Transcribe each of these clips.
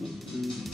Música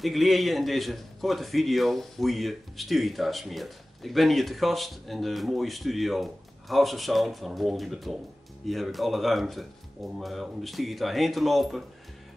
Ik leer je in deze korte video hoe je stiergitaar smeert. Ik ben hier te gast in de mooie studio House of Sound van Ron Beton. Hier heb ik alle ruimte om, uh, om de stiergitaar heen te lopen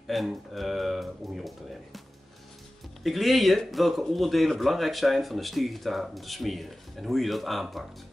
en uh, om hier op te nemen. Ik leer je welke onderdelen belangrijk zijn van de stiergitaar om te smeren en hoe je dat aanpakt.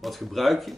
Wat gebruik je?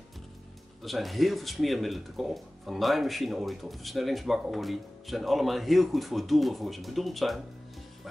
Er zijn heel veel smeermiddelen te koop, van naaimachineolie tot versnellingsbakolie. Ze zijn allemaal heel goed voor het doel waarvoor ze bedoeld zijn,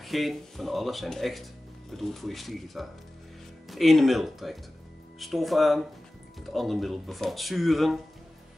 geen van alles zijn echt bedoeld voor je stiergitaar. Het ene middel trekt stof aan, het andere middel bevat zuren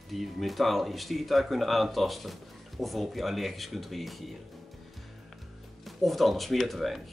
die metaal in je stiergitaar kunnen aantasten of waarop je allergisch kunt reageren. Of het anders smeert te weinig.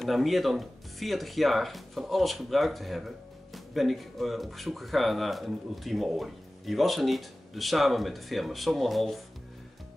En na meer dan 40 jaar van alles gebruikt te hebben, ben ik uh, op zoek gegaan naar een ultieme olie. Die was er niet, dus samen met de firma Sommerhof,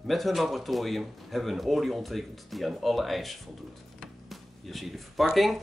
met hun laboratorium, hebben we een olie ontwikkeld die aan alle eisen voldoet. Hier zie je de verpakking.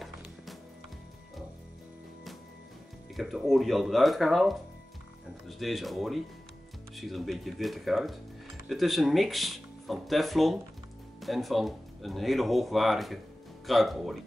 Ik heb de olie al eruit gehaald. En dat is deze olie. Ziet er een beetje wittig uit. Het is een mix van teflon en van een hele hoogwaardige kruipolie.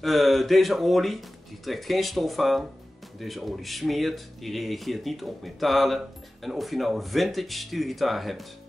Uh, deze olie die trekt geen stof aan, deze olie smeert, die reageert niet op metalen. En of je nou een vintage stielgitaar hebt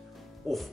of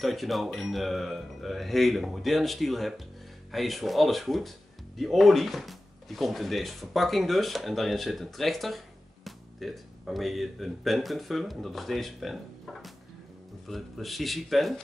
dat je nou een uh, hele moderne stiel hebt, hij is voor alles goed. Die olie die komt in deze verpakking dus en daarin zit een trechter, dit, waarmee je een pen kunt vullen en dat is deze pen. Een precisiepen.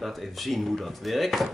Laat even zien hoe dat werkt.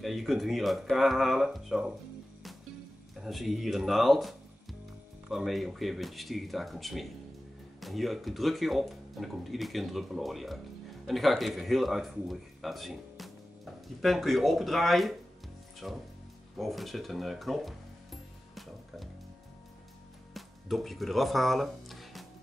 Kijk, je kunt hem hier uit elkaar halen, zo. En dan zie je hier een naald waarmee je op een gegeven moment je stiergitaar kunt smeren. En hier druk je op en dan komt iedere keer een druppel olie uit. En dan ga ik even heel uitvoerig laten zien. Die pen kun je opendraaien. Zo. Boven zit een uh, knop. Zo, kijk. Dopje kun je eraf halen.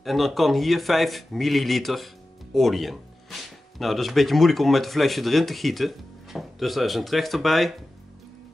En dan kan hier 5 milliliter olie in. Nou, dat is een beetje moeilijk om met een flesje erin te gieten. Dus daar is een trechter bij.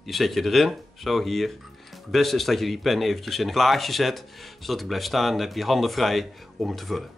Die zet je erin. Zo hier. Het beste is dat je die pen eventjes in een glaasje zet, zodat hij blijft staan. Dan heb je handen vrij om hem te vullen.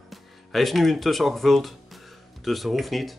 Hij is nu intussen al gevuld, dus dat hoeft niet.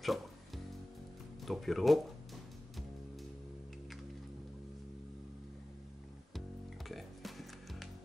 Zo. Topje erop. Oké.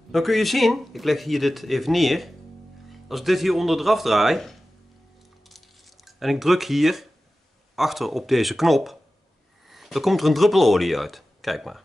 Dan kun je zien, ik leg hier dit even neer. Als ik dit hier onder eraf draai en ik druk hier achter op deze knop, dan komt er een druppel olie uit. Kijk maar.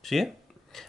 Zie je?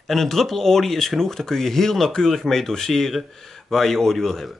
En een druppel olie is genoeg, daar kun je heel nauwkeurig mee doseren waar je olie wil hebben.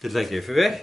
Dit leg ik even weg.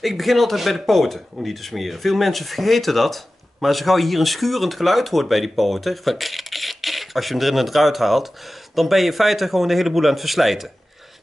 Ik begin altijd bij de poten om die te smeren. Veel mensen vergeten dat, maar als gauw je hier een schurend geluid hoort bij die poten, als je hem erin en eruit haalt, dan ben je in feite gewoon de hele boel aan het verslijten.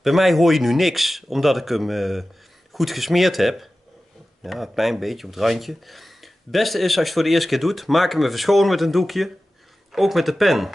Bij mij hoor je nu niks, omdat ik hem uh, goed gesmeerd heb. Ja, een klein beetje op het randje. Het beste is als je het voor de eerste keer doet, maak hem even schoon met een doekje. Ook met de pen.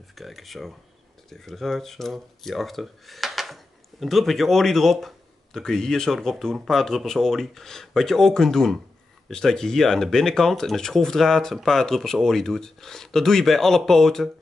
Even kijken, zo. Dit even eruit, zo. Hierachter. Een druppeltje olie erop. Dat kun je hier zo erop doen, een paar druppels olie. Wat je ook kunt doen, is dat je hier aan de binnenkant in het schroefdraad een paar druppels olie doet. Dat doe je bij alle poten.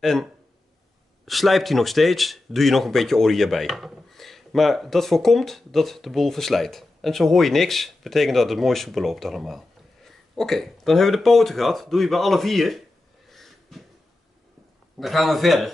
En slijpt hij nog steeds, doe je nog een beetje olie erbij. Maar dat voorkomt dat de boel verslijt. En zo hoor je niks, betekent dat het mooi soepel loopt allemaal. Oké, dan hebben we de poten gehad. Doe je bij alle vier. Dan gaan we verder.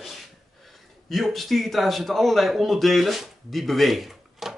Hier op de stiergitaar zitten allerlei onderdelen die bewegen.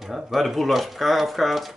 Ja, waar de boel langs elkaar afgaat.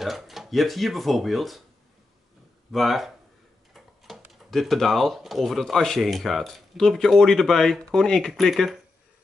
Ja. Je hebt hier bijvoorbeeld waar dit pedaal over dat asje heen gaat. Een druppeltje olie erbij, gewoon één keer klikken.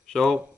Zo.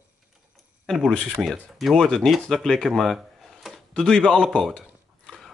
En de boel is gesmeerd. Je hoort het niet, dat klikken, maar dat doe je bij alle poten.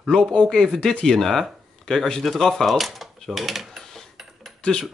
Loop ook even dit hierna. Kijk, als je dit eraf haalt, zo. Dus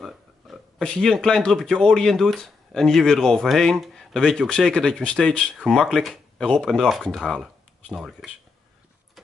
als je hier een klein druppeltje olie in doet en hier weer eroverheen, dan weet je ook zeker dat je hem steeds gemakkelijk erop en eraf kunt halen, als nodig is.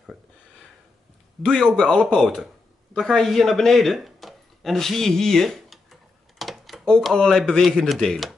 Goed. Doe je ook bij alle poten. Dan ga je hier naar beneden en dan zie je hier ook allerlei bewegende delen.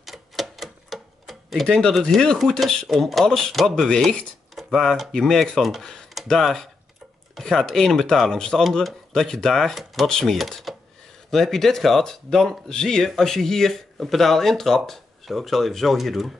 Ik denk dat het heel goed is om alles wat beweegt, waar je merkt van daar gaat het ene metaal langs het andere, dat je daar wat smeert. Dan heb je dit gehad, dan zie je als je hier een pedaal intrapt, zo ik zal even zo hier doen,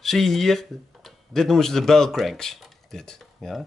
zie je hier, dit noemen ze de bell cranks. Dit, ja.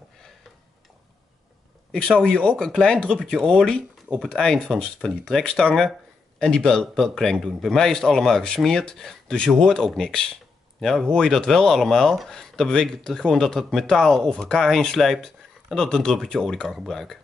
Ik zou hier ook een klein druppeltje olie op het eind van, van die trekstangen en die bell, crank doen. Bij mij is het allemaal gesmeerd, dus je hoort ook niks. Ja, hoor je dat wel allemaal, dan betekent gewoon dat het metaal over elkaar heen slijpt en dat het een druppeltje olie kan gebruiken.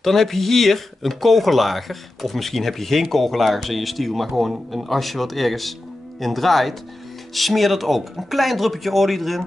Dan heb je hier een kogellager, of misschien heb je geen kogellagers in je stiel, maar gewoon een asje wat ergens in draait. Smeer dat ook. Een klein druppeltje olie erin.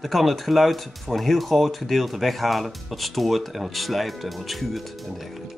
Dan kan het geluid voor een heel groot gedeelte weghalen wat stoort en wat slijpt en wat schuurt en dergelijke.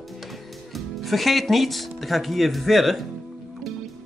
Vergeet niet, dan ga ik hier even verder,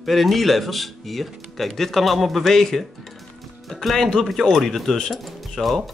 bij de knee hier, kijk dit kan allemaal bewegen. Een klein druppeltje olie ertussen, zo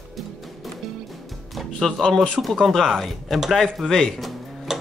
zodat het allemaal soepel kan draaien en blijft bewegen.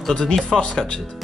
Dat het niet vast gaat zitten.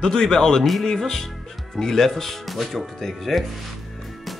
Dat doe je bij alle knee levers, knee levers, wat je ook er tegen zegt.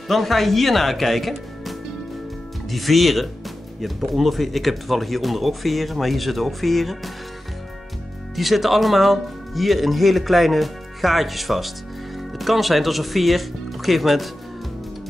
Dan ga je hiernaar kijken. Die veren, je hebt onder, ik heb toevallig hieronder ook veren, maar hier zitten ook veren. Die zitten allemaal hier in hele kleine gaatjes vast. Het kan zijn dat zo'n veer op een gegeven moment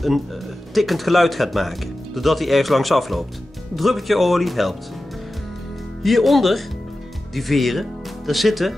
een uh, tikkend geluid gaat maken doordat hij ergens langs afloopt. Een druppeltje olie helpt. Hieronder, die veren, daar zitten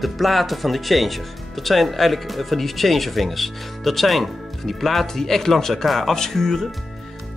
de platen van de changer. Dat zijn eigenlijk eh, van die changervingers. Dat zijn van die platen die echt langs elkaar afschuren.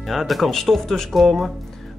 Ja, daar kan stof tussen komen.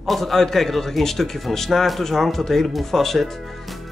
Altijd uitkijken dat er geen stukje van de snaar tussen hangt dat de hele boel vast zit.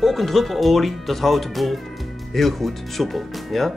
Ook een druppel olie, dat houdt de boel heel goed soepel. Ja?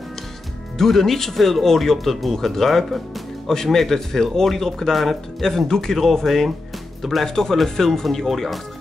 Doe er niet zoveel olie op dat de boel gaat druipen. Als je merkt dat je veel olie erop gedaan hebt, even een doekje eroverheen. Er blijft toch wel een film van die olie achter.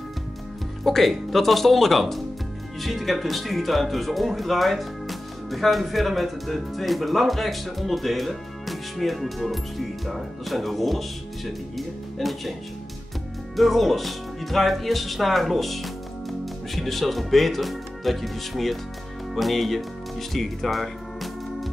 Oké, dat was de onderkant. Je ziet, ik heb de stuurgitaar intussen omgedraaid. We gaan nu verder met de twee belangrijkste onderdelen die gesmeerd moeten worden op de stuurgitaar. Dat zijn de rollers, die zitten hier, en de changer. De rollers, je draait eerst de snaar los. Misschien is het zelfs nog beter dat je die smeert wanneer je je stiergitaar,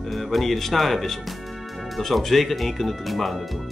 uh, wanneer je de snaren wisselt. Dat zou ik zeker één keer in de drie maanden doen.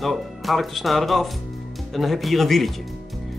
Nou haal ik de snaar eraf en dan heb je hier een wieletje.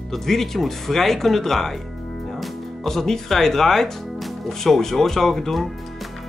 Dat wieletje moet vrij kunnen draaien. Ja? Als dat niet vrij draait, of sowieso zou ik het doen,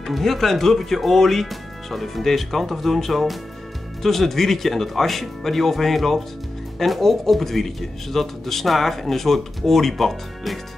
een heel klein druppeltje olie, ik zal even van deze kant af doen zo, tussen het wieletje en dat asje waar die overheen loopt. En ook op het wieletje, zodat de snaar in een soort oliebad ligt.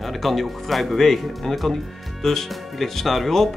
Ja, dan kan die ook vrij bewegen en dan kan die, dus die legt de snaar weer op.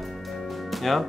Ja,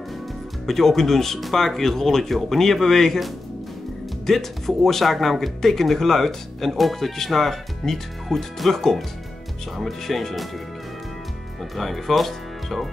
wat je ook kunt doen is een paar keer het rolletje op en neer bewegen. Dit veroorzaakt namelijk het tikkende geluid en ook dat je snaar niet goed terugkomt. Samen met de changer natuurlijk. Dan draai je weer vast, zo.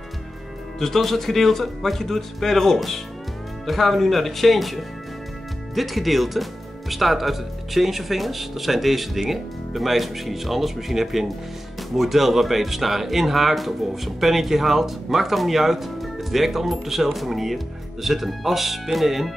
Dus dat is het gedeelte wat je doet bij de rollers. Dan gaan we nu naar de changer. Dit gedeelte bestaat uit de changervingers. Dat zijn deze dingen. Bij mij is het misschien iets anders. Misschien heb je een model waarbij je de snaren inhaakt of, of zo'n pennetje haalt. Maakt allemaal niet uit. Het werkt allemaal op dezelfde manier. Er zit een as binnenin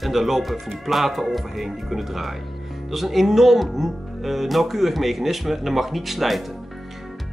en daar lopen van die platen overheen die kunnen draaien. Dat is een enorm uh, nauwkeurig mechanisme en dat mag niet slijten.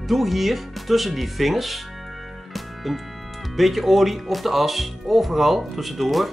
Doe hier tussen die vingers een beetje olie op de as, overal tussendoor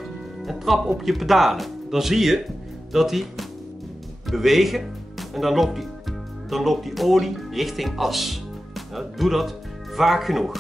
en trap op je pedalen. Dan zie je dat die bewegen en dan loopt die, dan loopt die olie richting as. Doe dat vaak genoeg.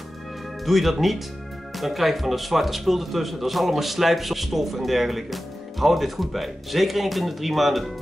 Doe je dat niet, dan krijg je van dat zwarte spul ertussen. Dat is allemaal slijpstof en dergelijke. Houd dit goed bij. Zeker één keer in de drie maanden doen.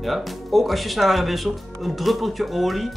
Ja? Ook als je snaren wisselt, een druppeltje olie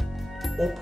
op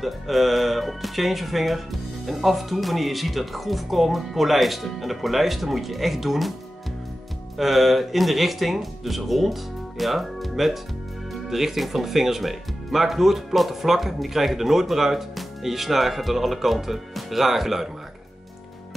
de, uh, op de changervinger. En af en toe, wanneer je ziet dat er groeven komen, polijsten. En de polijsten moet je echt doen uh, in de richting, dus rond, ja, met de richting van de vingers mee. Maak nooit platte vlakken, die krijgen er nooit meer uit. En je snaar gaat aan alle kanten raar geluiden maken.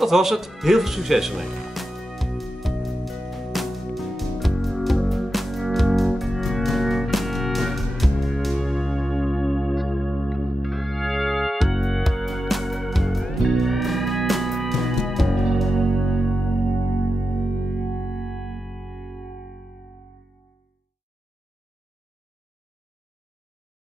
Dat was het. Heel veel succes ermee.